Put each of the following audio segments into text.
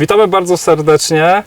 Witamy bardzo serdecznie e,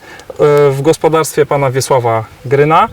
w gospodarstwie pana Wiesława Gryna.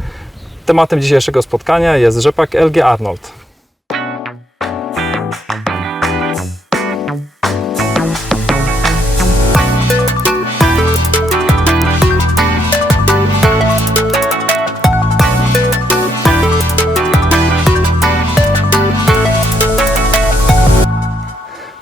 Tematem dzisiejszego spotkania jest rzepak LG Arnold.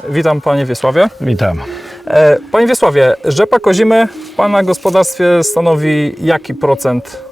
Witam panie Wiesławie. Witam. E, Panie Wiesławie, rzepak ozimy w Pana gospodarstwie stanowi jaki procent?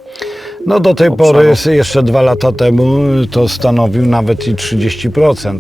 No do tej Obszaru. pory, jeszcze dwa lata temu, to stanowił nawet i 30%.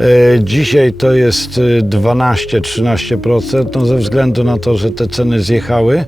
E, Dzisiaj to jest e, 12-13%, no ze względu na to, że te ceny zjechały.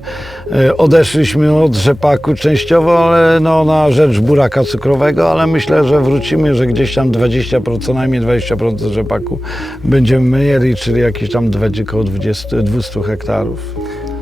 E, Odeszliśmy od rzepaku częściowo, ale no, na rzecz buraka cukrowego, ale myślę, że wrócimy, że gdzieś tam 20%, co najmniej 20% rzepaku będziemy mieli, czyli jakieś tam 20, około 20, 200 hektarów.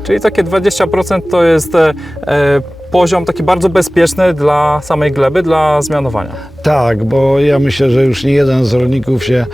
Czyli takie 20% to jest e, e, poziom taki bardzo bezpieczny dla samej gleby, dla zmianowania. Tak, bo ja myślę, że już nie jeden z rolników się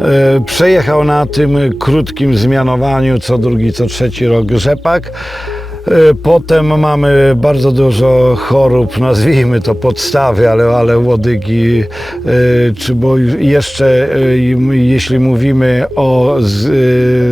e, przejechał na tym krótkim zmianowaniu co drugi, co trzeci rok rzepak. E, Potem mamy bardzo dużo chorób, nazwijmy to podstawy, ale, ale łodygi, e, czy bo jeszcze e, jeśli mówimy o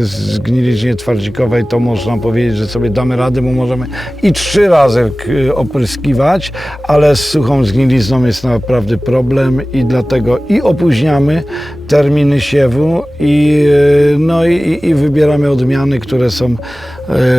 zgniliźnie twardzikowej, to można powiedzieć, że sobie damy radę, bo możemy i trzy razy opryskiwać, ale z suchą zgnilizną jest naprawdę problem i dlatego i opóźniamy terminy siewu i, e, no i, i wybieramy odmiany, które są e,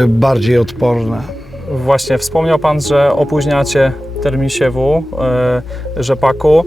bardziej odporne. Właśnie wspomniał Pan, że opóźniacie termin siewu e, rzepaku.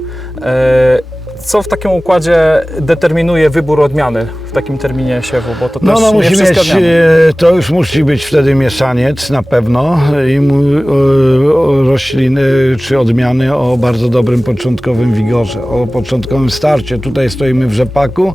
Co w takim układzie determinuje wybór odmiany w takim terminie siewu? Bo to No, też no nie musi wszystkie mieć, e, to już musi być wtedy mieszaniec na pewno i mu, e, rośliny czy odmiany o bardzo dobrym początkowym wigorze, o początkowym starcie. Tutaj stoimy w rzepaku,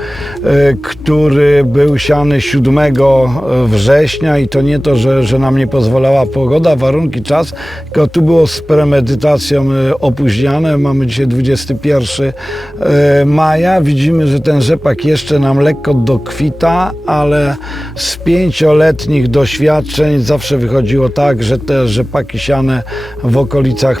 e, który był siany 7 września i to nie to, że, że nam nie pozwalała pogoda, warunki, czas, tylko tu było z premedytacją opóźniane. Mamy dzisiaj 21 e, maja. Widzimy, że ten rzepak jeszcze nam lekko dokwita, ale z pięcioletnich doświadczeń zawsze wychodziło tak, że te rzepaki siane w okolicach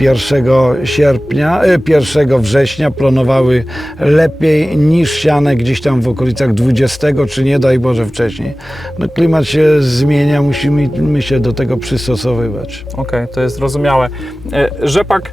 1 sierpnia, e, 1 września planowały lepiej niż siane gdzieś tam w okolicach 20, czy nie daj Boże wcześniej. No, klimat się zmienia, musimy my się do tego przystosowywać. Okej, to jest zrozumiałe. E, Rzepak,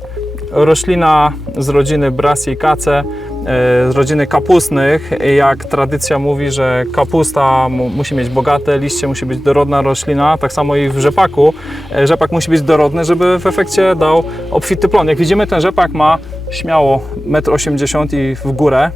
roślina z rodziny Brassicaceae, e, z rodziny kapustnych. Jak tradycja mówi, że kapusta mu, musi mieć bogate liście, musi być dorodna roślina, tak samo i w rzepaku. E, Rzepak musi być dorodny, żeby w efekcie dał obfity plon. Jak widzimy, ten rzepak ma śmiało 1,80 m i w górę,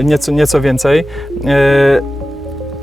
e, nieco, nieco więcej. E,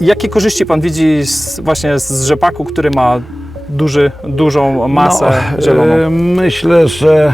Jakie korzyści Pan widzi z, właśnie z rzepaku, który ma duży, dużą masę No, zieloną? e, Myślę, że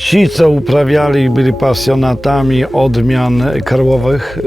ci, co uprawiali byli pasjonatami odmian karłowych,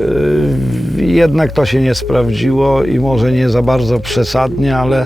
e, jednak to się nie sprawdziło i może nie za bardzo przesadnie, ale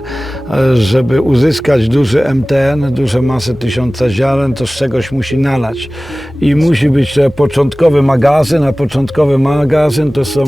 e, żeby uzyskać duży MTN, duże masy tysiąca ziaren, to z czegoś musi nalać. I musi być początkowy magazyn, a początkowy magazyn to są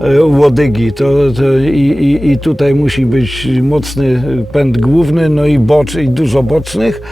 e, łodygi. To, to i, i, I tutaj musi być mocny pęd główny, no i, bocz, i dużo bocznych.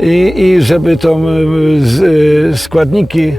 I, i żeby to e, e, składniki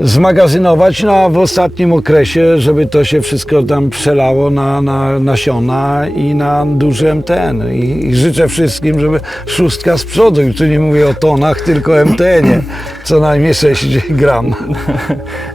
zmagazynować, no a w ostatnim okresie, żeby to się wszystko tam przelało na, na nasiona i na duży MTN. I, I życzę wszystkim, żeby szóstka z przodu, tu nie mówię o tonach, tylko MTN-ie, co najmniej 6 gram.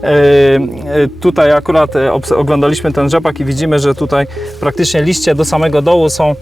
E, tutaj akurat oglądaliśmy ten rzepak i widzimy, że tutaj praktycznie liście do samego dołu są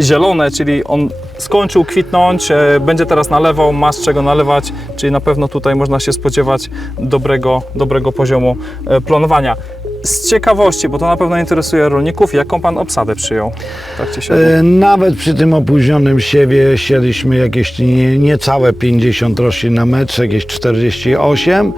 zielone, czyli on skończył kwitnąć, e, będzie teraz nalewał, ma z czego nalewać, czyli na pewno tutaj można się spodziewać dobrego, dobrego poziomu e, planowania. Z ciekawości, bo to na pewno interesuje rolników, jaką Pan obsadę przyjął w trakcie siewu? E, Nawet przy tym opóźnionym siewie sieliśmy jakieś nie, niecałe 50 roślin na metr, jakieś 48.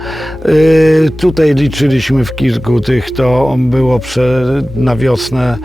E, Tutaj liczyliśmy w kilku tych, to było prze, na wiosnę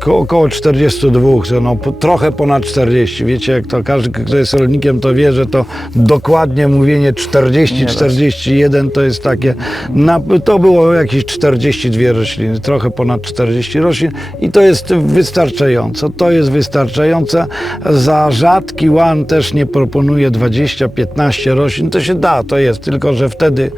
ko- około 42, to no, po- trochę ponad 40. Wiecie, jak to każdy, kto jest rolnikiem, to wie, że to dokładnie mówienie 40, Nie da się. 41 to jest takie, na, to było jakieś 40 42 rośliny, trochę ponad 40 roślin i to jest wystarczająco. To jest wystarczające. Za rzadki łan też nie proponuję 20-15 roślin. To się da, to jest, tylko że wtedy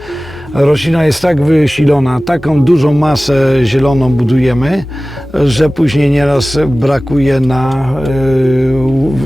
roślina jest tak wysilona, taką dużą masę zieloną budujemy, że później nieraz brakuje na y,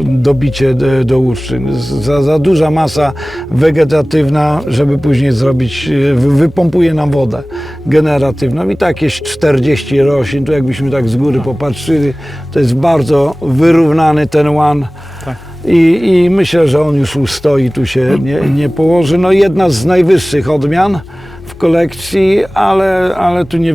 dobicie do, łuszczyn. Za, za duża masa wegetatywna, żeby później zrobić, wy- wypompuje nam wodę generatywną i tak jakieś 40 roślin, tu jakbyśmy tak z góry popatrzyli, to jest bardzo wyrównany ten łan. Tak. I, I myślę, że on już ustoi, tu się nie, nie położy. No jedna z najwyższych odmian w kolekcji, ale, ale tu nie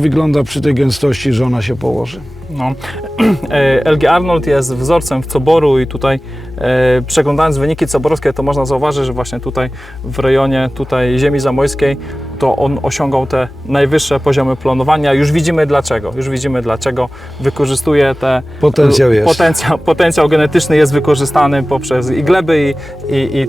wygląda przy tej gęstości, że ona się położy. No. E, LG Arnold jest wzorcem w coboru i tutaj e, przeglądając wyniki coborowskie to można zauważyć, że właśnie tutaj w rejonie tutaj ziemi zamojskiej to on osiągał te najwyższe poziomy planowania. Już widzimy dlaczego. Już widzimy dlaczego wykorzystuje te Potencjał jest. Potencjał, potencjał genetyczny jest wykorzystany poprzez i gleby i, i, i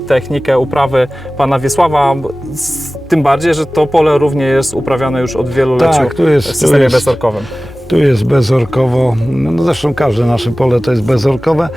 technikę uprawy pana Wiesława. Tym bardziej, że to pole również jest uprawiane już od wielu lat Tak, jest, w systemie bezorkowym. Tu jest bezorkowo. No zresztą każde nasze pole to jest bezorkowe.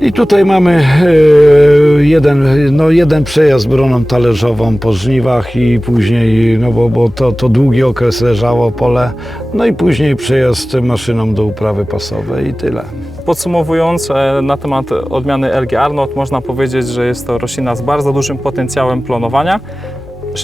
I tutaj mamy e, jeden, no jeden przejazd broną talerzową po żniwach i później, no bo, bo to, to długi okres leżało pole, no i później przejazd maszyną do uprawy pasowej i tyle. Podsumowując e, na temat odmiany LG Arnold, można powiedzieć, że jest to roślina z bardzo dużym potencjałem planowania.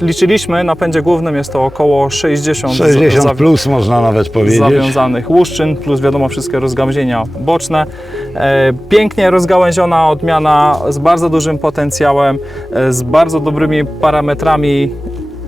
Liczyliśmy na pędzie głównym jest to około 60, 60 zawi- plus można nawet powiedzieć. zawiązanych łuszczyn, plus wiadomo wszystkie rozgałęzienia boczne. E, pięknie rozgałęziona odmiana z bardzo dużym potencjałem, e, z bardzo dobrymi parametrami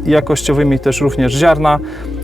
jakościowymi też również ziarna.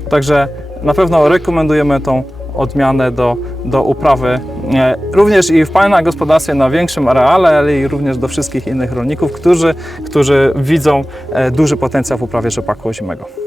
Także na pewno rekomendujemy tą odmianę do, do uprawy e, również i w Pana gospodarstwie na większym areale, ale i również do wszystkich innych rolników, którzy, którzy widzą e, duży potencjał w uprawie rzepaku ozimego.